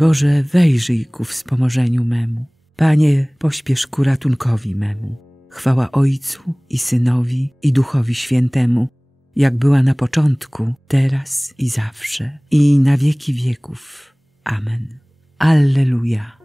Boże, wejrzyj ku wspomożeniu memu. Panie, pośpiesz ku ratunkowi memu. Chwała Ojcu i Synowi i Duchowi Świętemu, jak była na początku, teraz i zawsze, i na wieki wieków. Amen. Alleluja.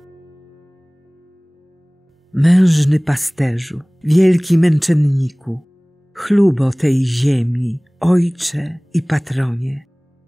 Mężny pasterzu, wielki męczenniku, chlubo tej ziemi, ojcze i patronie,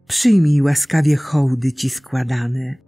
przyjmij łaskawie hołdy ci składane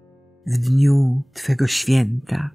w dniu Twego święta.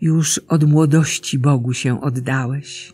Już od młodości Bogu się oddałeś,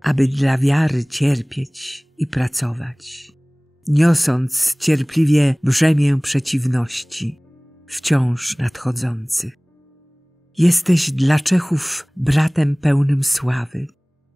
aby dla wiary cierpieć i pracować, niosąc cierpliwie brzemię przeciwności, wciąż nadchodzących. Jesteś dla Czechów bratem pełnym sławy,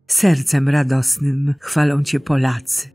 sercem radosnym chwalą Cię Polacy.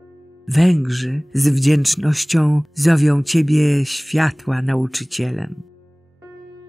Węgrzy z wdzięcznością zowią Ciebie światła nauczycielem.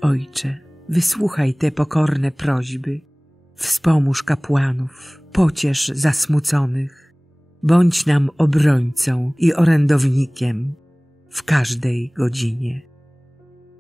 Ojcze, wysłuchaj te pokorne prośby, wspomóż kapłanów, pociesz zasmuconych, bądź nam obrońcą i orędownikiem w każdej godzinie.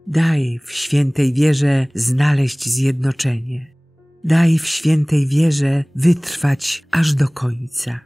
Daj w świętej wierze znaleźć zjednoczenie. Daj w świętej wierze wytrwać aż do końca.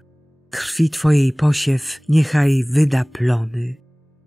Krwi Twojej posiew niechaj wyda plony,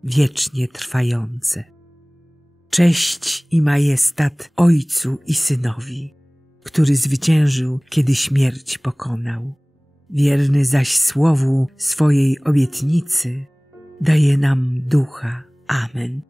wiecznie trwające. Cześć i majestat Ojcu i Synowi, który zwyciężył, kiedy śmierć pokonał. Wierny zaś słowu swojej obietnicy daje nam ducha. Amen.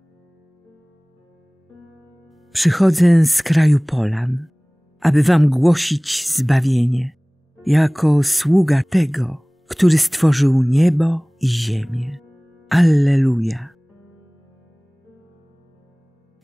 Przychodzę z kraju Polan, aby wam głosić zbawienie, jako sługa tego, który stworzył niebo i ziemię. Alleluja.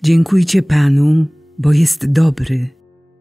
Dziękujcie Panu, bo jest dobry,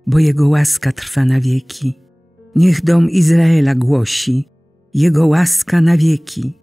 bo Jego łaska trwa na wieki. Niech dom Izraela głosi, Jego łaska na wieki.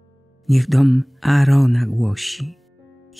Niech dom Aarona głosi,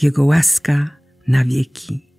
Jego łaska na wieki.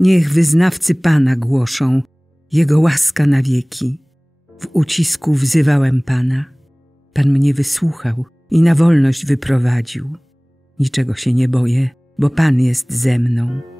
Niech wyznawcy Pana głoszą, Jego łaska na wieki. W ucisku wzywałem Pana. Pan mnie wysłuchał i na wolność wyprowadził. Niczego się nie boję, bo Pan jest ze mną.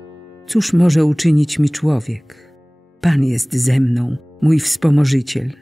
Cóż może uczynić mi człowiek? Pan jest ze mną, mój wspomożyciel.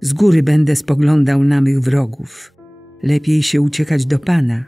Z góry będę spoglądał na mych wrogów. Lepiej się uciekać do Pana,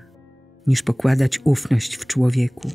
niż pokładać ufność w człowieku.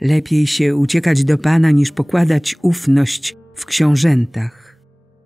Lepiej się uciekać do Pana, niż pokładać ufność w książętach.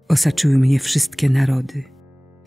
Osaczyły mnie wszystkie narody,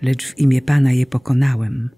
lecz w imię Pana je pokonałem.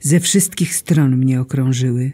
Ze wszystkich stron mnie okrążyły,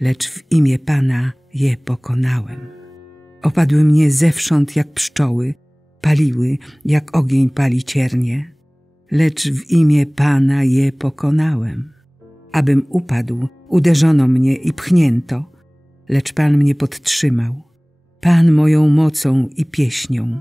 lecz w imię Pana je pokonałem. Opadły mnie zewsząd jak pszczoły, paliły jak ogień pali ciernie, lecz w imię Pana je pokonałem. Abym upadł, uderzono mnie i pchnięto, lecz Pan mnie podtrzymał. Pan moją mocą i pieśnią.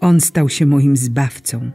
On stał się moim zbawcą.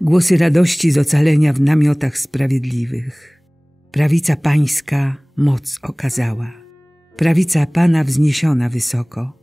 Głosy radości z ocalenia w namiotach sprawiedliwych. Prawica pańska moc okazała. Prawica Pana wzniesiona wysoko.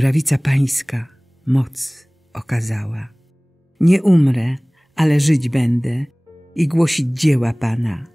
Prawica pańska moc okazała. Nie umrę, ale żyć będę i głosić dzieła Pana.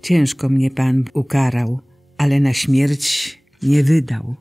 Ciężko mnie Pan ukarał, ale na śmierć nie wydał.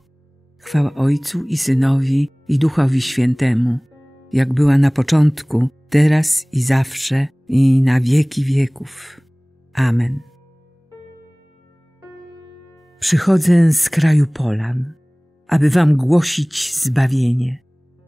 Chwała Ojcu i Synowi i Duchowi Świętemu, jak była na początku, teraz i zawsze i na wieki wieków. Amen. Przychodzę z kraju Polan, aby wam głosić zbawienie,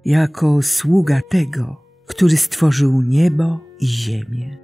jako sługa tego, który stworzył niebo i ziemię.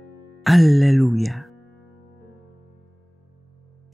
Alleluja.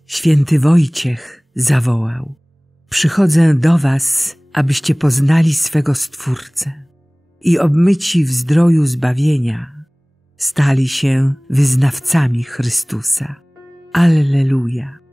Święty Wojciech zawołał: Przychodzę do Was, abyście poznali swego Stwórcę i obmyci w zdroju zbawienia stali się wyznawcami Chrystusa. Alleluja.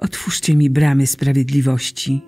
Otwórzcie mi bramy sprawiedliwości.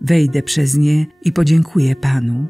Wejdę przez nie i podziękuję Panu.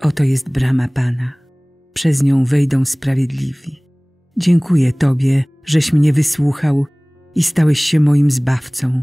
Oto jest brama Pana. Przez nią wejdą sprawiedliwi. Dziękuję Tobie, żeś mnie wysłuchał i stałeś się moim zbawcą.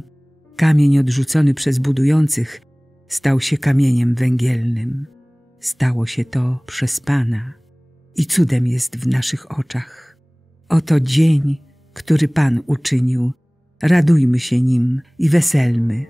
Kamień odrzucony przez budujących stał się kamieniem węgielnym. Stało się to przez Pana i cudem jest w naszych oczach. Oto dzień, który Pan uczynił. Radujmy się nim i weselmy.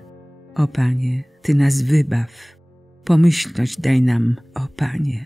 O Panie, Ty nas wybaw, pomyślność daj nam, o Panie.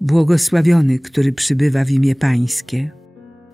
Błogosławiony, który przybywa w imię Pańskie,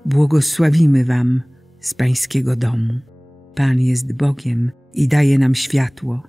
błogosławimy Wam z Pańskiego domu. Pan jest Bogiem i daje nam światło.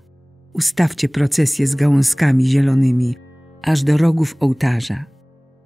Ustawcie procesję z gałązkami zielonymi, aż do rogów ołtarza.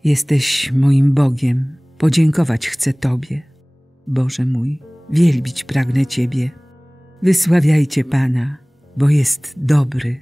Jesteś moim Bogiem, podziękować chcę Tobie. Boże mój, wielbić pragnę Ciebie. Wysławiajcie Pana, bo jest dobry,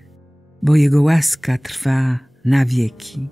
bo Jego łaska trwa na wieki.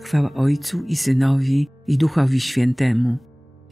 Chwała Ojcu i Synowi i Duchowi Świętemu,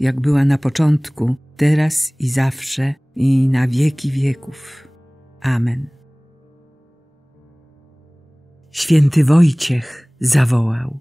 jak była na początku, teraz i zawsze, i na wieki wieków. Amen. Święty Wojciech zawołał: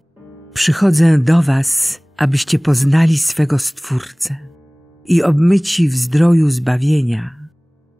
Przychodzę do Was, abyście poznali swego Stwórcę i obmyci w zdroju zbawienia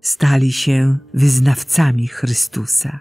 stali się wyznawcami Chrystusa.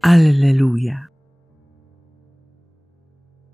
Alleluja.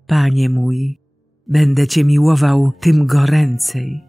Panie mój, będę Cię miłował tym goręcej,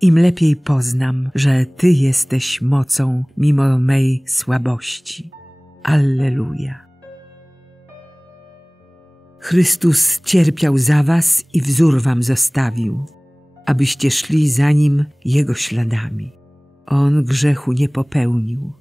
im lepiej poznam, że Ty jesteś mocą mimo mej słabości. Alleluja. Chrystus cierpiał za was i wzór wam zostawił, abyście szli za Nim Jego śladami. On grzechu nie popełnił,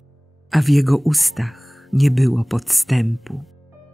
a w Jego ustach nie było podstępu.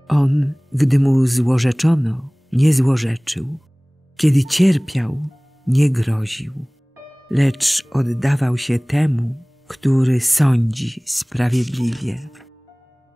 On, gdy Mu złorzeczono, nie złorzeczył. Kiedy cierpiał, nie groził, lecz oddawał się temu, który sądzi sprawiedliwie.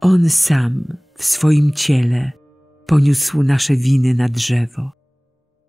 On sam w swoim ciele poniósł nasze winy na drzewo,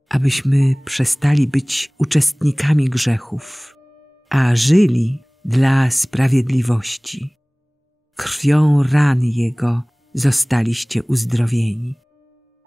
abyśmy przestali być uczestnikami grzechów, a żyli dla sprawiedliwości. Krwią ran Jego zostaliście uzdrowieni.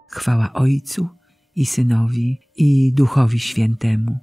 Chwała Ojcu i Synowi i Duchowi Świętemu,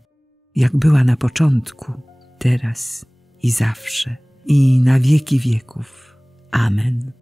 jak była na początku, teraz i zawsze, i na wieki wieków. Amen.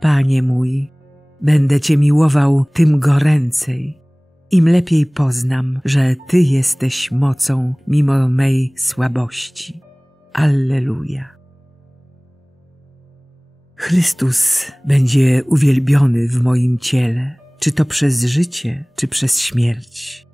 Panie mój, będę Cię miłował tym goręcej, im lepiej poznam, że Ty jesteś mocą mimo mej słabości. Alleluja. Chrystus będzie uwielbiony w moim ciele, czy to przez życie, czy przez śmierć.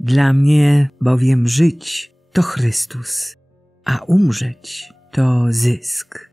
Dla mnie bowiem żyć to Chrystus, a umrzeć to zysk.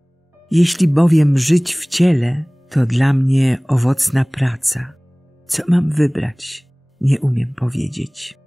Jeśli bowiem żyć w ciele, to dla mnie owocna praca. Co mam wybrać? Nie umiem powiedzieć.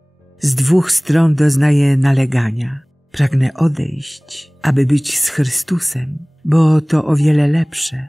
Z dwóch stron doznaję nalegania. Pragnę odejść, aby być z Chrystusem, bo to o wiele lepsze.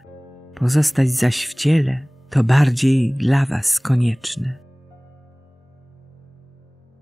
Pozostać zaś w ciele to bardziej dla Was konieczne.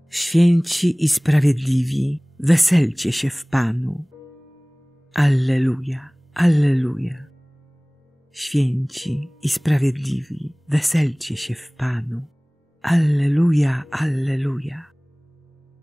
Święci i sprawiedliwi, weselcie się w Panu. Alleluja, Alleluja święci i sprawiedliwi, weselcie się w Panu. Alleluja, Alleluja.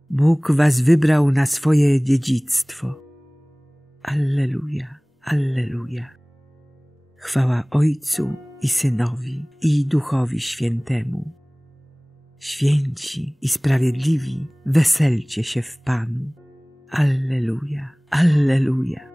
Bóg was wybrał na swoje dziedzictwo. Alleluja, Alleluja. Chwała Ojcu i Synowi i Duchowi Świętemu. Święci i sprawiedliwi, weselcie się w Panu. Alleluja, Alleluja.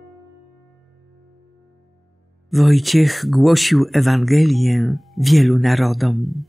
Wojciech głosił Ewangelię wielu narodom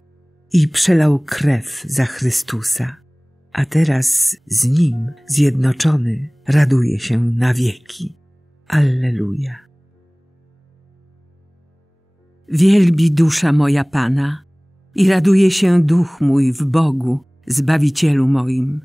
i przelał krew za Chrystusa, a teraz z Nim zjednoczony raduje się na wieki. Alleluja. Wielbi dusza moja Pana i raduje się duch mój w Bogu, Zbawicielu moim,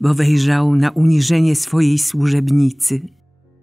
bo wejrzał na uniżenie swojej służebnicy –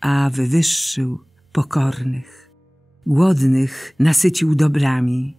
a wywyższył pokornych. Głodnych nasycił dobrami,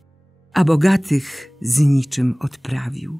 a bogatych z niczym odprawił.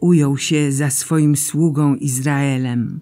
Ujął się za swoim sługą Izraelem,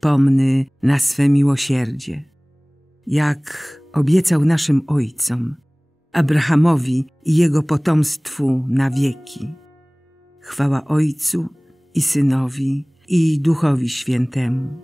pomny na swe miłosierdzie. Jak obiecał naszym ojcom, Abrahamowi i jego potomstwu na wieki. Chwała Ojcu i Synowi i Duchowi Świętemu,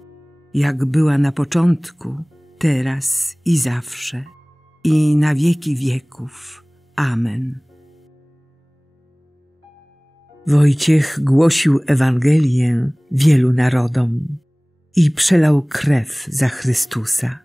jak była na początku, teraz i zawsze, i na wieki wieków. Amen. Wojciech głosił Ewangelię wielu narodom i przelał krew za Chrystusa,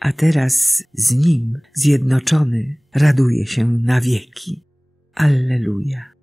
a teraz z Nim zjednoczony raduje się na wieki. Alleluja.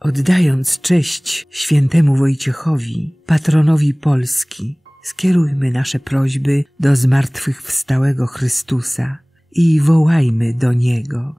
Oddając cześć świętemu Wojciechowi, patronowi Polski, skierujmy nasze prośby do zmartwychwstałego Chrystusa i wołajmy do Niego.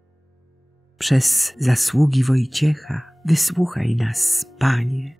Przez zasługi Wojciecha wysłuchaj nas, Panie.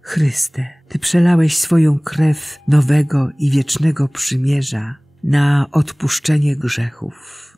Chryste, Ty przelałeś swoją krew nowego i wiecznego przymierza na odpuszczenie grzechów.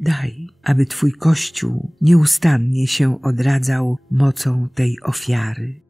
Daj, aby Twój Kościół nieustannie się odradzał mocą tej ofiary.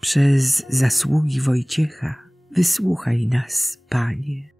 Przez zasługi Wojciecha wysłuchaj nas, Panie.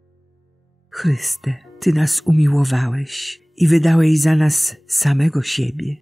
Chryste, Ty nas umiłowałeś i wydałeś za nas samego siebie.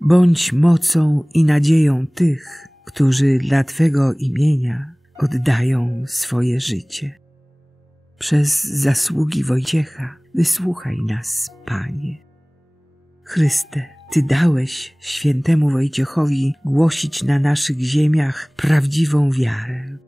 Bądź mocą i nadzieją tych, którzy dla Twego imienia oddają swoje życie. Przez zasługi Wojciecha wysłuchaj nas, Panie. Chryste, Ty dałeś świętemu Wojciechowi głosić na naszych ziemiach prawdziwą wiarę.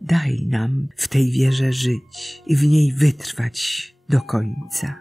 Daj nam w tej wierze żyć i w niej wytrwać do końca.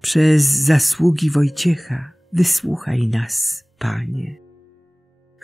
Przez zasługi Wojciecha wysłuchaj nas, Panie.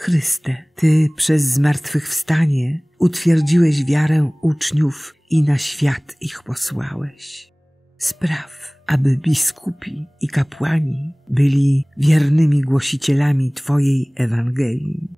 Chryste, Ty przez zmartwychwstanie utwierdziłeś wiarę uczniów i na świat ich posłałeś. Spraw, aby biskupi i kapłani byli wiernymi głosicielami Twojej Ewangelii.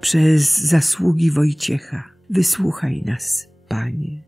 Przez zasługi Wojciecha wysłuchaj nas, Panie.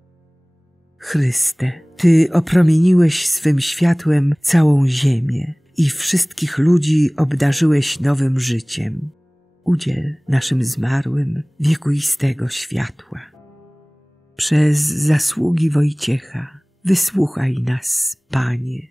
Chryste, Ty opromieniłeś swym światłem całą ziemię i wszystkich ludzi obdarzyłeś nowym życiem. Udziel naszym zmarłym wiekuistego światła. Przez zasługi Wojciecha wysłuchaj nas, Panie.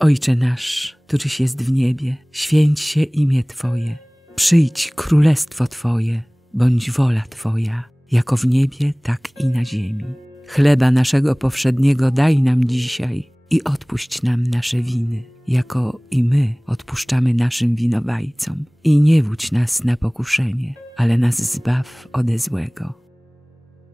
Ojcze nasz, któryś jest w niebie, święć się imię Twoje, przyjdź królestwo Twoje, bądź wola Twoja, jako w niebie, tak i na ziemi. Chleba naszego powszedniego daj nam dzisiaj i odpuść nam nasze winy, jako i my odpuszczamy naszym winowajcom. I nie wódź nas na pokuszenie, ale nas zbaw ode złego.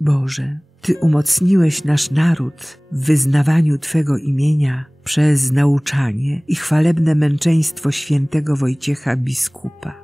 Boże, Ty umocniłeś nasz naród w wyznawaniu Twego imienia przez nauczanie i chwalebne męczeństwo świętego Wojciecha biskupa.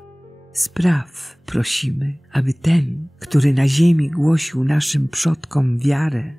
Spraw, prosimy, aby ten, który na ziemi głosił naszym przodkom wiarę,